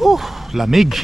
Uh, lamig.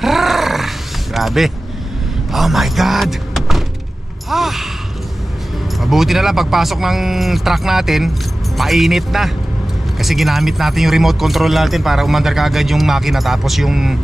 Rrrr, grabe. Oh my God. Ah. Mabuti na lang pagpasok ng truck natin, painit na. Kasi ginamit natin yung remote control natin para umandar kaagad yung makina tapos yung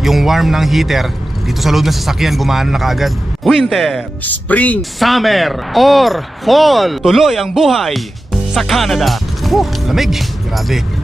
yung warm ng heater dito sa loob ng sasakyan gumana na kaagad. Winter, spring, summer, or fall. Tuloy ang buhay sa Canada. Whew, lamig. Grabe.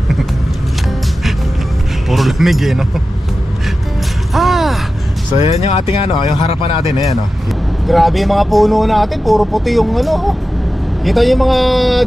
Puro lamig eh, no? ah, so yan yung ating ano, yung harapan natin, ayan oh. Grabe yung mga puno natin, puro puti yung ano, oh. Kita yung mga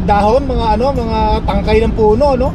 dahon, mga ano, mga tangkay ng puno, no?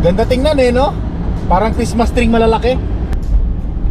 Ganda tingnan eh, no? Parang Christmas tree malalaki.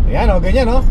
Ayan oh, ganyan oh.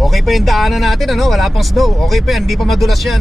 Okay pa yung daanan natin, ano? Wala pang snow. Okay pa yan, hindi pa madulas yan.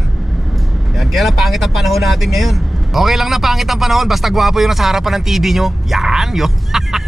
Yan, kaya lang pangit ang panahon natin ngayon. Okay lang na pangit ang panahon, basta gwapo yung nasa harapan ng TV nyo. Yan, yun.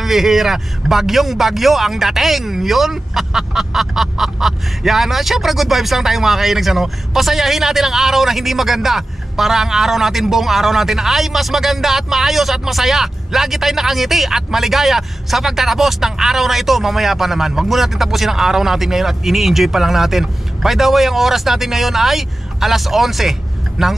Ang bihira. Bagyong bagyo ang dating. Yun. Yan. ah, Siyempre good vibes lang tayo mga kainags. Ano? Pasayahin natin ang araw na hindi maganda. Para ang araw natin, buong araw natin ay mas maganda at maayos at masaya. Lagi tayong nakangiti at maligaya sa pagtatapos ng araw na ito. Mamaya pa naman. Huwag muna natin tapusin ang araw natin ngayon at ini-enjoy pa lang natin. By the way, ang oras natin ngayon ay alas 11 ng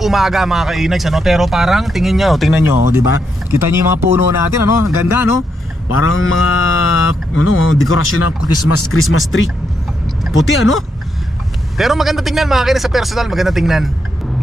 umaga mga kainags ano pero parang tingin niyo tingnan niyo di ba kita niyo yung mga puno natin ano ganda no parang mga ano dekorasyon ng Christmas Christmas tree. Puti ano? Pero maganda tingnan mga kainis sa personal maganda tingnan.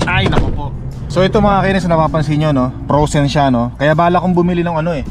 Ay nako po. So ito mga kainis napapansin niyo no? Frozen siya no? Kaya bala kong bumili ng ano eh.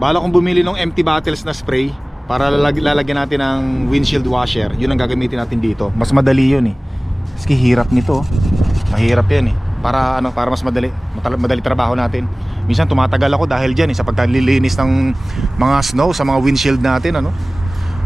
Bala kong bumili ng empty bottles na spray para lalag- lalagyan natin ng windshield washer. Yun ang gagamitin natin dito. Mas madali yun eh. Kasi hirap nito. oh. Mahirap 'yan eh. Para ano, para mas madali, madali trabaho natin. Minsan tumatagal ako dahil diyan eh sa pagkalilinis ng mga snow sa mga windshield natin ano.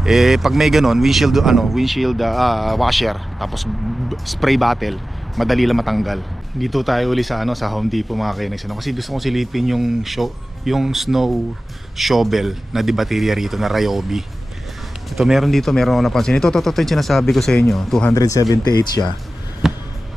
Eh pag may ganun, windshield ano, windshield ah, washer tapos spray bottle, madali lang matanggal. Dito tayo uli sa ano sa Home Depot mga kainex ano kasi gusto kong silipin yung show, yung snow shovel na di baterya rito na Ryobi. Ito meron dito, meron ako napansin. Ito, ito, ito, ito yung sinasabi ko sa inyo. 278 siya.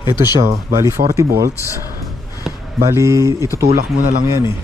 Ito siya, oh. bali 40 volts. Bali, itutulak mo na lang yan eh.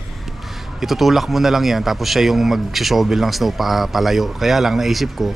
Itutulak mo na lang yan, tapos siya yung mag-shovel ng snow pa, palayo. Kaya lang, naisip ko,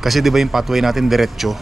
kasi di ba yung pathway natin diretso,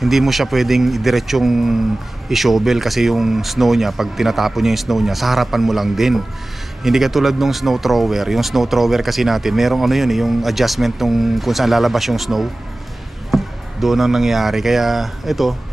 hindi mo siya pwedeng diretsong i-shovel kasi yung snow niya, pag tinatapon niya yung snow niya, sa harapan mo lang din. Hindi katulad nung snow thrower. Yung snow thrower kasi natin, merong ano yun, eh, yung adjustment nung kung saan lalabas yung snow. Doon ang nangyayari. Kaya ito,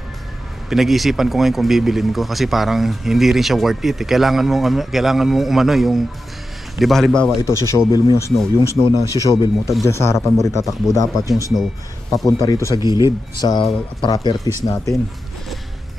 pinag-iisipan ko ngayon kung bibilin ko kasi parang hindi rin siya worth it. Eh. Kailangan mong ano- kailangan mong umano yung 'di ba halimbawa ito si shovel mo yung snow, yung snow na si shovel mo, tad sa harapan mo rin tatakbo, dapat yung snow papunta rito sa gilid sa properties natin.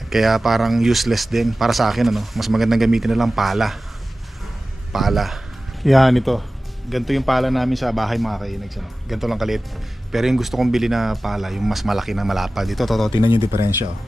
Kaya parang useless din para sa akin ano, mas magandang gamitin na lang pala. Pala. Yan ito. Ganito yung pala namin sa bahay mga kainags. Ano? Ganito lang kalit. Pero yung gusto kong bili na pala, yung mas malaki na malapad. Ito, to, to, tingnan yung diferensya. Oh.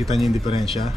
Kita niyo yung diferensya?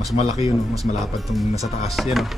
Mas malaki yun, oh. mas malapad tong nasa taas. Yan oh.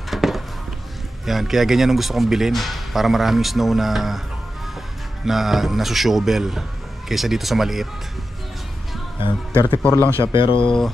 Yan, kaya ganyan ang gusto kong bilhin para maraming snow na na nasushovel kaysa dito sa maliit. Yan, 34 lang siya pero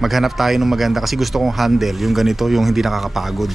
maghanap tayo ng maganda kasi gusto kong handle, yung ganito, yung hindi nakakapagod.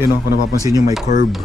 Yun oh, kung napapansin nyo may curve.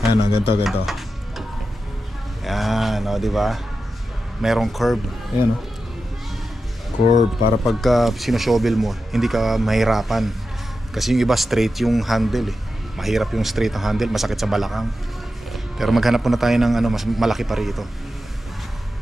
Yan oh, ganito, ganito. Yan, oh, di ba? Merong curve. Yan oh curve para pagka sinoshovel mo hindi ka mahirapan. Kasi yung iba straight yung handle eh. Mahirap yung straight ang handle masakit sa balakang. Pero maghanap muna tayo ng ano mas malaki pa rito.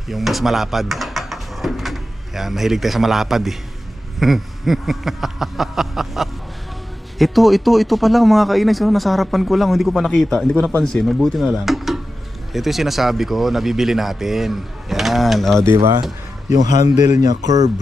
Yung mas malapad. Yan mahilig tayo sa malapad eh. Ito ito ito pa lang mga kainag so, nasa harapan ko lang hindi ko pa nakita. Hindi ko napansin mabuti na lang. Ito yung sinasabi ko nabibili natin. Yan o di ba yung handle niya curve.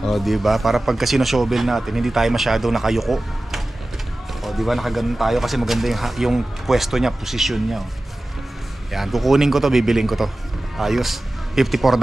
O, di ba? Para pag kasi na-shovel natin, hindi tayo masyado nakayuko. O, di ba? Nakaganon tayo kasi maganda yung, yung pwesto niya, posisyon niya. oh. Yan, kukunin ko to, bibiling ko to. Ayos. $54.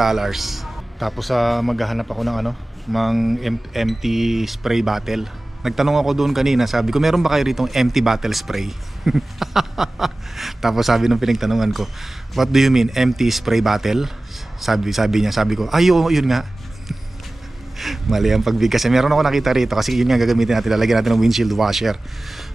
Tapos sa maghahanap ako ng ano, mang em- empty spray bottle. Nagtanong ako doon kanina, sabi ko, meron ba kayo rito empty bottle spray? Tapos sabi nung pinagtanungan ko, what do you mean, empty spray bottle? Sabi, sabi niya, sabi ko, ay yun nga. Mali ang pagbigkas. Meron ako nakita rito kasi yun nga gagamitin natin. Lalagyan natin ng windshield washer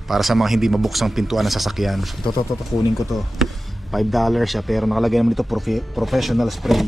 para sa mga hindi mabuksang pintuan ng sasakyan. Ito, to, to, to, kunin ko to. 5 dollars siya pero nakalagay naman dito profi- professional spray.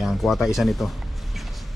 Yan, kuha tayo isa nito.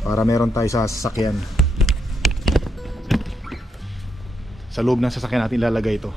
Para meron tayo sa sasakyan. Sa loob ng sasakyan natin ilalagay ito.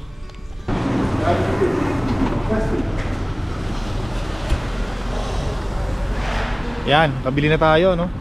Yan, kabili na tayo, no?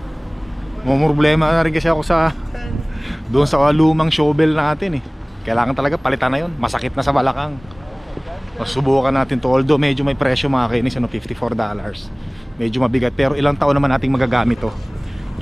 problema na rin kasi ako sa doon sa lumang shovel natin eh. Kailangan talaga palitan na yun. Masakit na sa balakang. Subukan natin to. Although medyo may presyo mga kainis, ano, $54. Medyo mabigat. Pero ilang taon naman nating magagamit to.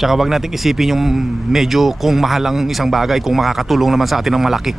Tsaka wag nating isipin yung medyo kung mahal ang isang bagay, kung makakatulong naman sa atin ng malaki.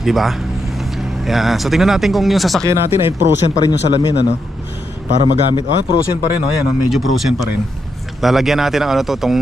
Di ba? Yan. So tingnan natin kung yung sasakyan natin ay frozen pa rin yung salamin ano. Para magamit. Oh, frozen pa rin oh. Yan, oh, medyo frozen pa rin. Lalagyan natin ng ano to tong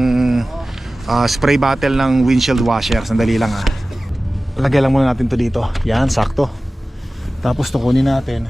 ah, spray bottle ng windshield washer. Sandali lang ah. Lagay lang muna natin to dito. Yan, sakto. Tapos to kunin natin.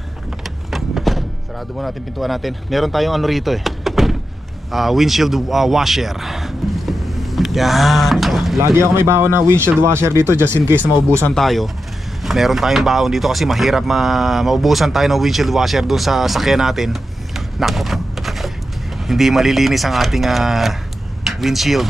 Sarado muna natin pintuan natin. Meron tayong ano rito eh. Ah, windshield ah, washer. Yan. Lagi ako may baon na windshield washer dito just in case na maubusan tayo. Meron tayong baon dito kasi mahirap ma maubusan tayo ng windshield washer doon sa sakyan natin. Nako. Hindi malilinis ang ating ah, windshield.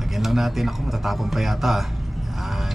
Lagyan lang natin. Ako matatapon pa yata. Yan.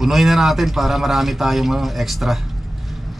Punuin na natin para marami tayong ano, extra.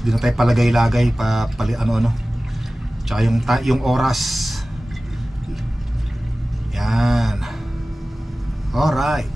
Hindi na tayo palagay-lagay pa pali ano ano. Tsaka yung yung oras. Yan. Alright.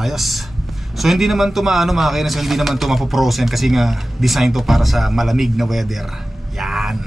Ayos. So hindi naman to maano mga kainis, hindi naman to mapoprosen kasi nga design to para sa malamig na weather. Yan.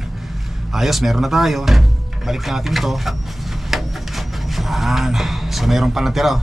Ayos, meron na tayo. Balik natin to. Yan. So meron pa natira. oh.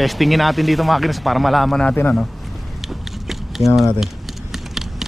Testingin natin dito mga kainis para malaman natin ano. Tingnan natin.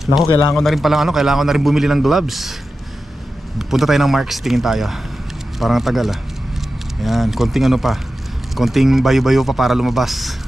Nako, kailangan ko na rin palang ano, kailangan ko na rin bumili ng gloves. Punta tayo ng Marks, tingin tayo. Parang tagal ah. Yan, konting ano pa. Konting bayo-bayo pa para lumabas.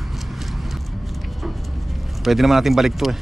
Pwede naman natin balik to eh.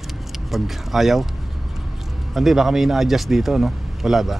Pag ayaw. Hindi, baka may ina-adjust dito, no? Wala ba?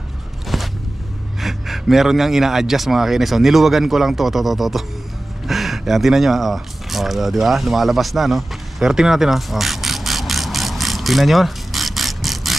Meron ngang ina-adjust mga kinis. So, niluwagan ko lang to, to, to, to, to. Yan, tingnan nyo, ah. oh. Oh, di ba? Lumalabas na, no? Pero tingnan natin, oh. oh. Tingnan nyo.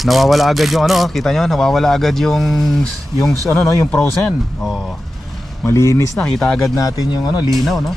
Nawawala agad yung ano, oh. kita nyo? Nawawala agad yung yung ano no, yung frozen. Oh. Malinis na, kita agad natin yung ano, linaw, no?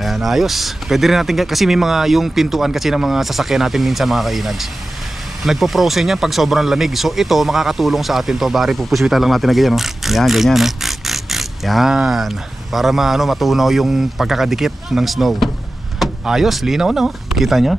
Ayan, ayos. Pwede rin natin kasi may mga yung pintuan kasi ng mga sasakyan natin minsan mga kainags. Nagpo-frozen yan pag sobrang lamig. So ito makakatulong sa atin to. Bari pupuswitan lang natin na ganyan, no? Yan, ganyan, no? Yan. Para maano matunaw yung pagkakadikit ng snow. Ayos, linaw na, oh. Kita nyo?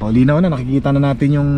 O, linaw na. Nakikita na natin yung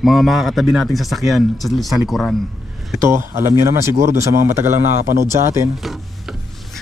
mga makakatabi nating sasakyan sa, sa likuran. Ito, alam nyo naman siguro dun sa mga matagal lang nakapanood sa atin.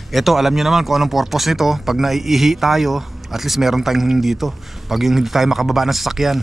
Ito, alam nyo naman kung anong purpose nito. Pag naiihi tayo, at least meron tayong dito. Pag yung hindi tayo makababa ng sasakyan.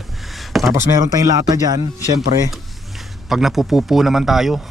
Tapos meron tayong lata dyan. Siyempre, pag napupupo naman tayo,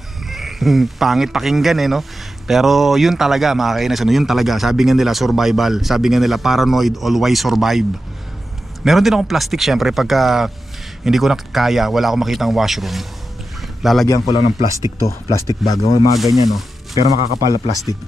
pangit pakinggan eh no. Pero yun talaga mga kainis, ano, yun talaga. Sabi nga nila survival. Sabi nga nila paranoid always survive. Meron din akong plastic syempre pagka hindi ko na kaya, wala akong makitang washroom. Lalagyan ko lang ng plastic to, plastic bag, mga mga ganyan no. Pero makakapal na plastic.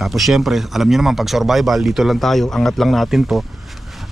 Tapos syempre, alam niyo naman pag survival, dito lang tayo, angat lang natin to.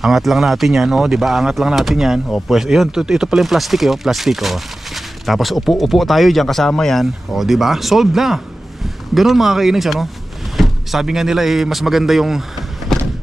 Angat lang natin 'yan, oh, 'di ba? Angat lang natin 'yan. Oh, pues, ayun, ito, ito pala yung plastic, eh, oh, plastic, oh. Tapos upo upo tayo diyan kasama 'yan. Oh, 'di ba? Solved na. Ganun mga kainags ano. Sabi nga nila eh mas maganda yung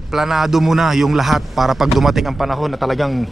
planado muna yung lahat para pag dumating ang panahon na talagang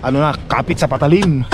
ano na, kapit sa patalim.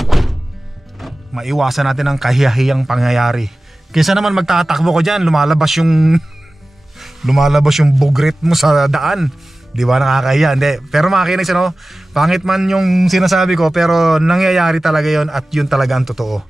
Maiwasan natin ang kahiyahiyang pangyayari. Kaysa naman magtatakbo ko diyan, lumalabas yung lumalabas yung bugrit mo sa daan. Di ba nakakahiya? Hindi. Pero mga kinis, ano, pangit man yung sinasabi ko, pero nangyayari talaga yon at yun talaga ang totoo.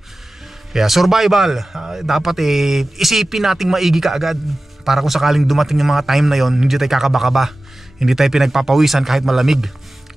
Kaya survival, ah, dapat eh, isipin nating maigi ka agad para kung sakaling dumating yung mga time na yon hindi tayo kakaba-kaba. Hindi tayo pinagpapawisan kahit malamig.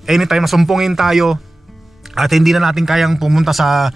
Anytime masumpungin tayo at hindi na natin kayang pumunta sa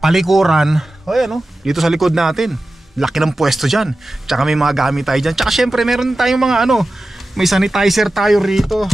palikuran, o yan o, dito sa likod natin. Laki ng pwesto dyan. Tsaka may mga gamit tayo dyan. Tsaka syempre meron tayong mga ano, may sanitizer tayo rito.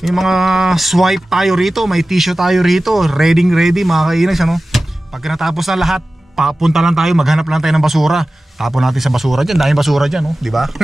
May mga swipe tayo rito, may tissue tayo rito. Ready ready mga kainis ano. Pag natapos na lahat, papunta lang tayo, maghanap lang tayo ng basura. Tapon natin sa basura dyan, daming basura dyan, oh, di ba?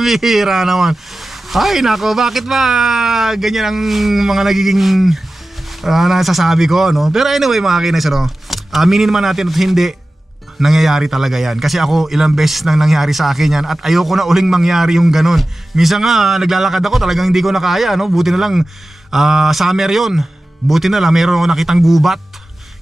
Bihira naman. Ay, nako, bakit ba ganyan ang mga nagiging ah, nasasabi ko, no? Pero anyway, mga kinis, ano, aminin naman natin at hindi nangyayari talaga yan. Kasi ako ilang beses nang nangyari sa akin yan at ayoko na uling mangyari yung ganun. Minsan nga, naglalakad ako talagang hindi ko na kaya, no? Buti na lang, ah, summer yon Buti na lang, meron ako nakitang gubat.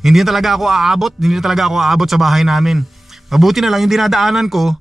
Hindi na talaga ako aabot, hindi na talaga ako aabot sa bahay namin. Mabuti na lang, yung dinadaanan ko,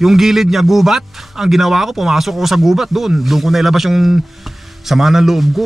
yung gilid niya gubat. Ang ginawa ko, pumasok ako sa gubat doon. Doon ko nailabas yung sama ng loob ko.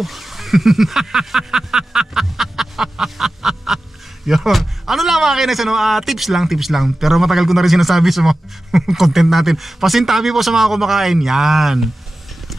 Yun. Ano lang mga kinis, ano, ah, tips lang, tips lang. Pero matagal ko na rin sinasabi sa mga content natin. Pasintabi po sa mga kumakain. Yan.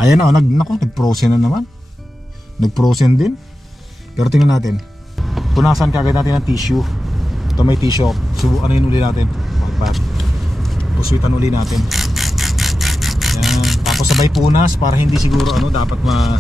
Ayan o, nag, naku, nag-frozen na naman. Nag-frozen din. Pero tingnan natin. Punasan kagad natin ng tissue. Ito may tissue. Subo, ano yun uli natin? Pagpat. Puswitan uli natin. Yan. Tapos sabay punas para hindi siguro ano dapat ma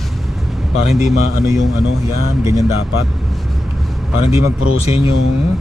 para hindi ma ano yung ano yan ganyan dapat. Para hindi mag-frozen yung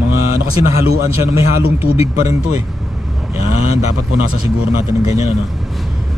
mga ano kasi nahaluan siya may halong tubig pa rin to eh. Yan dapat punasan siguro natin ng ganyan ano.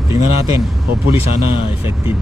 Tingnan natin hopefully sana effective.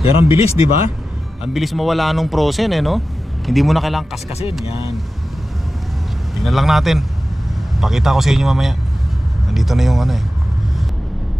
Pero ang bilis di ba? Ang bilis mawala nung frozen eh no? Hindi mo na kailangang kaskasin yan. Tingnan lang natin. Pakita ko sa inyo mamaya. Nandito na yung ano eh.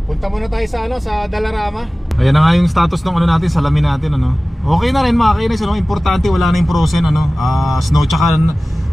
Punta muna tayo sa ano sa Dalarama Ayan na nga yung status ng ano natin, salamin natin ano. Okay na rin mga kainis, ano, importante wala na yung frozen ano, ah, snow tsaka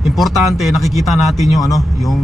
importante nakikita natin yung ano, yung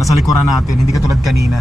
nasa likuran natin, hindi katulad kanina.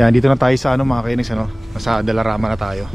Yan, dito na tayo sa ano mga kainis ano, nasa Dalarama na tayo.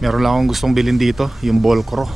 Meron lang akong gustong bilhin dito, yung Volcro.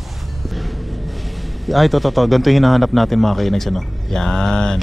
Ay, to, to, to. Ganito hinahanap natin mga kainis ano. Yan.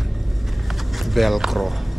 Velcro.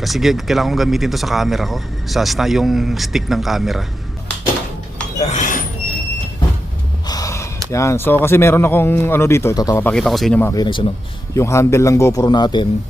Kasi kailangan kong gamitin to sa camera ko. Sa yung stick ng camera. Yan. So kasi meron akong ano dito, ito papakita ko sa inyo mga kinags ano. Yung handle ng GoPro natin.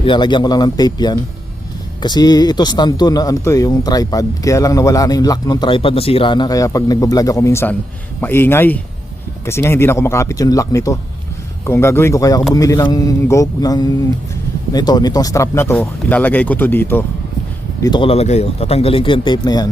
Ilalagyan ko lang ng tape yan. Kasi ito stand to na ano to eh, yung tripod. Kaya lang nawala na yung lock ng tripod nasira na kaya pag nagba-vlog ako minsan, maingay. Kasi nga hindi na ako makapit yung lock nito. Kung gagawin ko kaya ako bumili ng Go ng nito, nitong strap na to, ilalagay ko to dito. Dito ko lalagay oh. Tatanggalin ko yung tape na yan.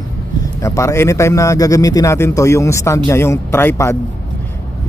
Para anytime na gagamitin natin to, yung stand niya, yung tripod,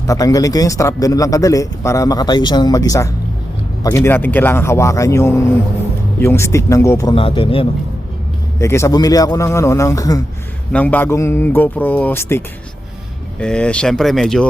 tatanggalin ko yung strap, ganun lang kadali para makatayo siya ng mag-isa. Pag hindi natin kailangan hawakan yung yung stick ng GoPro natin. Ayan oh. Eh kaysa bumili ako ng ano ng ng bagong GoPro stick. Eh syempre medyo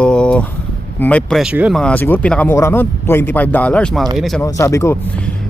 may presyo yun mga siguro pinakamura noon $25 mga kainis ano sabi ko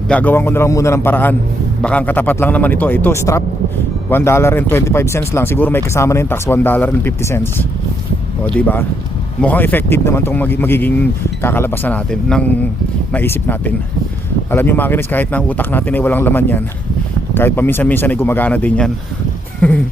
gagawan ko na lang muna ng paraan. Baka ang katapat lang naman ito. Ito strap. $1.25 lang. Siguro may kasama na yung tax $1.50 o di ba? Mukhang effective naman tong magi- magiging kakalabasan natin ng naisip natin. Alam nyo mga kinis kahit na utak natin ay walang laman yan kahit paminsan-minsan ay gumagana din yan.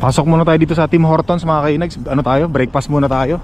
Pasok muna tayo dito sa Tim Hortons mga kainags. Ano tayo? Breakfast muna tayo.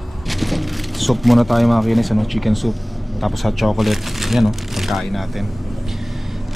Soup muna tayo mga kainags, ano, chicken soup. Tapos hot chocolate. Yan oh, pagkain natin.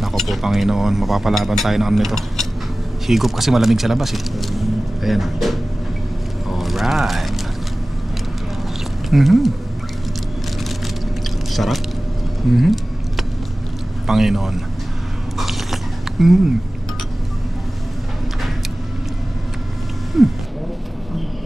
Nako po Panginoon, mapapalaban tayo ng ano nito. Higop kasi malamig sa labas eh. Ayan. Alright. Mhm. Sarap. Mhm. Panginoon. Mhm.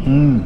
Mm.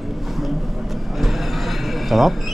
Sarap.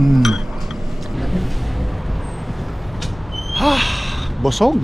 Mm. Ah, busog.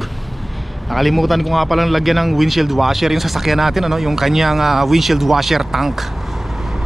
Nakalimutan ko nga palang lagyan ng windshield washer yung sasakyan natin ano, yung kanyang ah, windshield washer tank.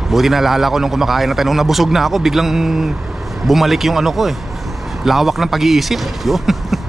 Buti naalala ko nung kumakain na tayo nung nabusog na ako, biglang bumalik yung ano ko eh lawak ng pag-iisip yun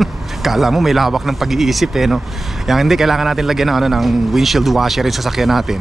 kala mo may lawak ng pag-iisip eh no yan hindi kailangan natin lagyan ng ano ng windshield washer yung sasakyan natin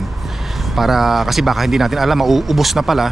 para kasi baka hindi natin alam mauubos na pala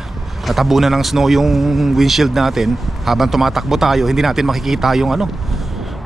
natabunan ng snow yung windshield natin habang tumatakbo tayo hindi natin makikita yung ano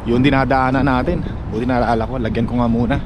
yung dinadaanan natin buti naalala ko lagyan ko nga muna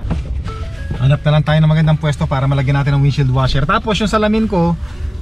Hanap na lang tayo ng magandang pwesto para malagyan natin ng windshield washer tapos yung salamin ko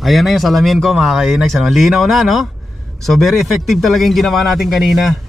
ayan na yung salamin ko mga kainags ano, linaw na no So very effective talaga yung ginawa natin kanina.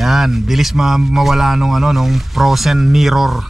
Yan, bilis ma mawala nung ano nung frozen mirror.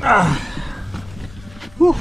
Ah. Whew.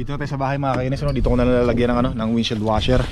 Dito tayo sa bahay mga kainis, no? dito ko na nalalagyan ng ano, ng windshield washer.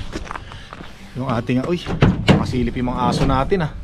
Yung ating, uy, masilip yung mga aso natin ah.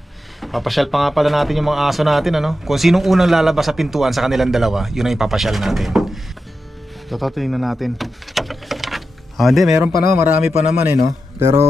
Papasyal pa nga pala natin yung mga aso natin ano. Kung sinong unang lalabas sa pintuan sa kanilang dalawa, yun ang ipapasyal natin. Ito, tingnan natin. Ah, hindi, meron pa naman, marami pa naman eh, no? Pero,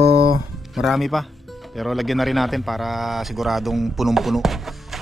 marami pa. Pero lagyan na rin natin para siguradong punong-puno.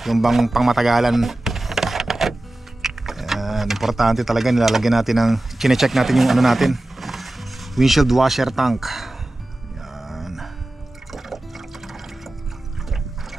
Yung bang pangmatagalan. Importante talaga, nilalagyan natin ng, chinecheck natin yung ano natin. Windshield washer tank. Yan.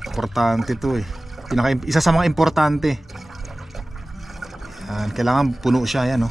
Importante to eh. Pinaka, isa sa mga importante. Yan, kailangan puno siya, yan, no?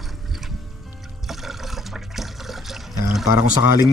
Yan, para kung sakaling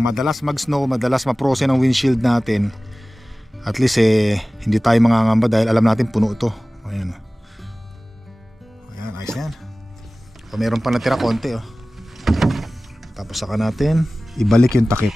madalas mag-snow, madalas ma-frozen ang windshield natin, at least eh, hindi tayo mangangamba dahil alam natin puno ito. Ayan. Ayan, So, meron pa natira konti oh. Tapos saka natin, ibalik yung takip.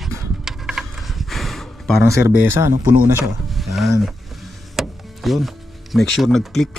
Parang serbesa, no? puno na siya. oh. Yan. Yun. Make sure nag-click.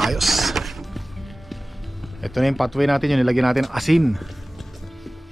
Ayos. Ito na yung pathway natin yun. Nilagyan natin ng asin.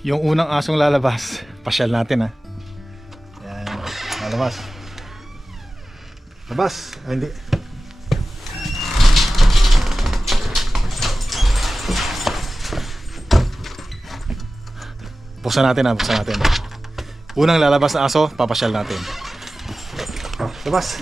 Yung unang asong lalabas, pasyal natin ha. Yan, lalabas. Labas. Ay, hindi. Buksan natin ha, buksan natin. Unang lalabas na aso, papasyal natin. Labas.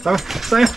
Tama, sayo.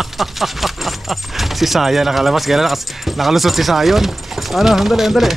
si Saya nakalabas, kaya nakas, nakalusot si Sayon. Ano, andali, andali.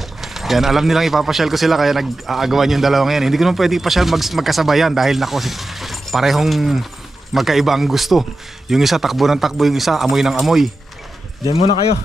Yan, alam nilang ipapasyal ko sila kaya nag-aagawan yung dalawa ngayon. Hindi ko naman pwede ipasyal mag magkasabayan dahil nako, parehong magkaiba ang gusto. Yung isa takbo ng takbo, yung isa amoy ng amoy. Diyan muna kayo.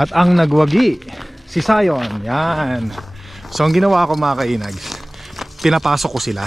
At ang nagwagi, si Sayon. Yan. So ang ginawa ko mga kainags, pinapasok ko sila.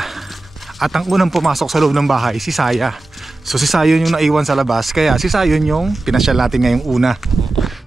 At ang unang pumasok sa loob ng bahay, si Saya. So si Sayon yung naiwan sa labas, kaya si Sayon yung pinasyal natin ngayong una.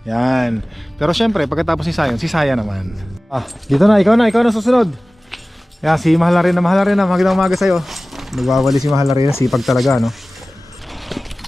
Yan. Pero syempre, pagkatapos ni Sayon, si Saya naman. Ah, dito na, ikaw na, ikaw na susunod. Yan, si Mahal rin na, Mahal rin na, magandang umaga sa'yo. Nagwawali si Mahal rin na, sipag talaga, no?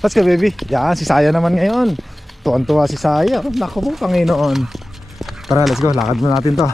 Let's go, baby. Yan, si Saya naman ngayon. Tuwan-tuwa si Saya. Naku po, Panginoon. Tara, let's go. Lakad muna natin to.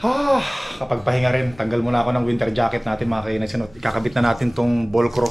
Ah, kapag pahinga rin, tanggal muna ako ng winter jacket natin mga kainagsanot. Ikakabit na natin tong Volcro.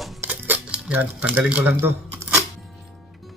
Yan, tanggalin ko lang to.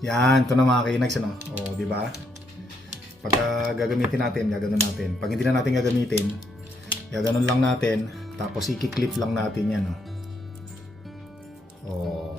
Yan, ito na mga kainags, ano? O, di ba? Pagka gagamitin natin, gaganon natin. Pag hindi na natin gagamitin, gaganon lang natin, tapos i-clip lang natin yan, no? Oh.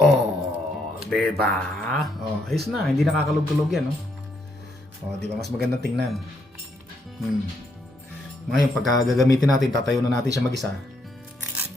Oh, di ba? Oh, ayos na, hindi nakakalog-kulog yan, no? Oh, di ba? Mas magandang tingnan. Hmm. Ngayon, pagka gagamitin natin, tatayo na natin siya mag-isa.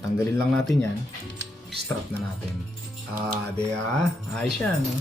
Tanggalin lang natin yan. Strap na natin. Ah, di ba? Ayos yan, no?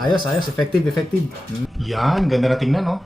Ayos, ayos. Effective, effective. Hmm. Yan, ganda na tingnan, no?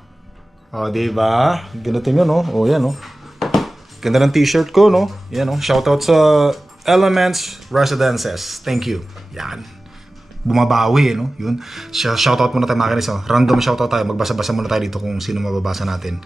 Oh, di ba? Ganda tingnan, no? Oh, yan, no? Ganda ng t-shirt ko, no? Yan, no? Shoutout sa Elements Residences. Thank you. Yan. Bumabawi, eh, no? Yun. Sh- Shoutout muna tayo, mga kinis, oh. Random shoutout tayo. Magbasa-basa muna tayo dito kung sino mababasa natin.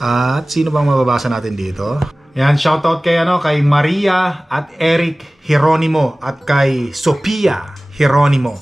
At sino bang mababasa natin dito? Yan, shoutout kay ano, kay Maria at Eric Hieronimo at kay Sophia Hieronimo.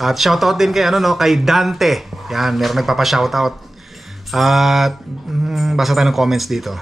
At shoutout din kay ano no, kay Dante. Yan, meron nagpapa-shoutout. At mm, basa tayo ng comments dito.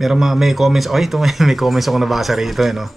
Meron mga may comments. Oh, ito may, may comments ako nabasa rito eh, no.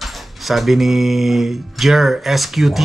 Sabi ni Jer SQT,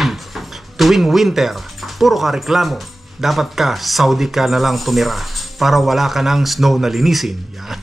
tuwing winter, puro ka reklamo. Dapat ka, Saudi ka na lang tumira para wala ka ng snow na linisin. Yan.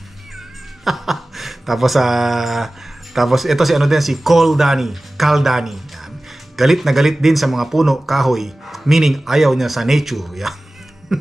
tapos ah tapos ito si ano din si Col Dani, Cal Dani. Yan. Galit na galit din sa mga puno, kahoy, meaning ayaw niya sa nature. Yan.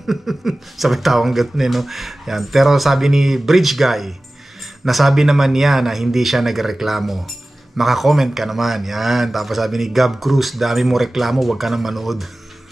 sabi tawang ganun eh, no? Yan. Pero sabi ni Bridge Guy, nasabi naman niya na hindi siya nagreklamo. Maka-comment ka naman. Yan. Tapos sabi ni Gab Cruz, dami mo reklamo, wag ka nang manood.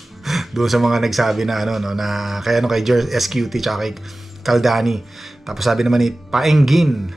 Doon sa mga nagsabi na ano no na kaya ano kay Jer SQT tsaka kay Caldani. Tapos sabi naman ni Paenggin,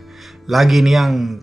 lagi niyang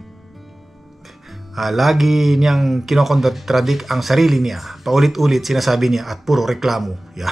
ah, lagi niyang kinokontradik ang sarili niya. Paulit-ulit sinasabi niya at puro reklamo. Yeah.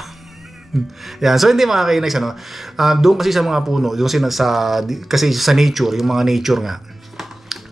Yan, so hindi mga kainags, ano, um, doon kasi sa mga puno, doon sa, di- kasi sa nature, yung mga nature nga,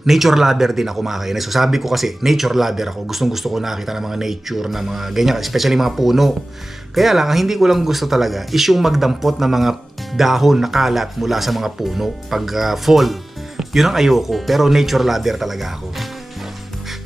nature lover din ako mga kainags. So sabi ko kasi, nature lover ako, gustong gusto ko nakita ng mga nature na mga ganyan, especially mga puno. Kaya lang, ang hindi ko lang gusto talaga is yung magdampot ng mga dahon na kalat mula sa mga puno pag ah, fall. Yun ang ayoko, pero nature lover talaga ako.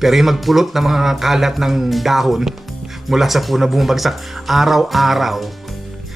Pero yung magpulot ng mga kalat ng dahon mula sa puno bumabagsak araw-araw,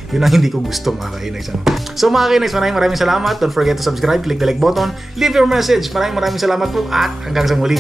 yun ang hindi ko gusto mga kainags. Ano? So mga kainags, maraming maraming salamat. Don't forget to subscribe, click the like button, leave your message. Maraming maraming salamat po at hanggang sa muli.